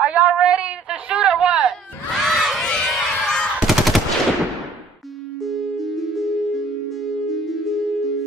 Are y'all ready to shoot or what?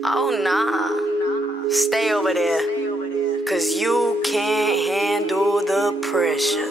Oh nah. Stay over there. Cause you can't handle the pressure.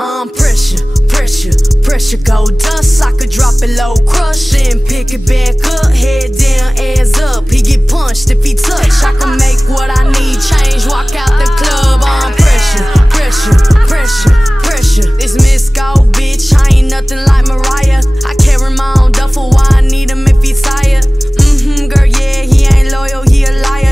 Um, pressure, pressure, pressure go dust. I could drop it low, crush, then pick it back up. Head down, ass up. He get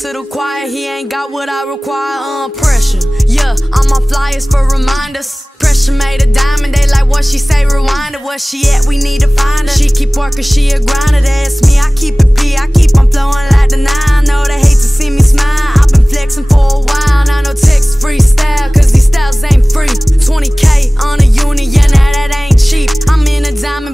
to the choir. He ain't got what I require. Um, pressure. Yeah, I'm on flyers for reminders. Pressure made a diamond, they like what she say, rewind it. Where she at, we need to find her. She keep working, she a grinder, that's me. I keep it P, I keep on flowing like the nine.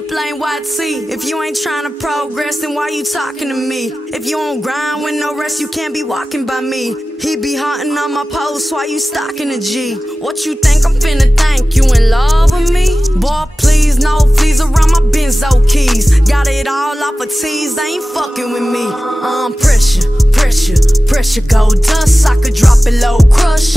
A plain white tee. If you ain't trying to progress, then why you talking to me? If you on grind with no rest, you can't be walking by me. He be hunting on my post, why you stalking a G? What you think I'm finna think? You in love with me? Boy, please, no fleas around my benzo keys. Got it all off of tees, they ain't fucking with me. Um, pressure, pressure, pressure go dust. I could drop it low, crush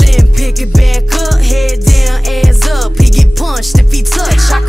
and pick it back up. Head down, ass up. He get punched if he touch. I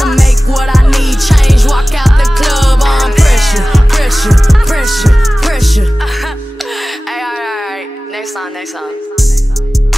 song, next song.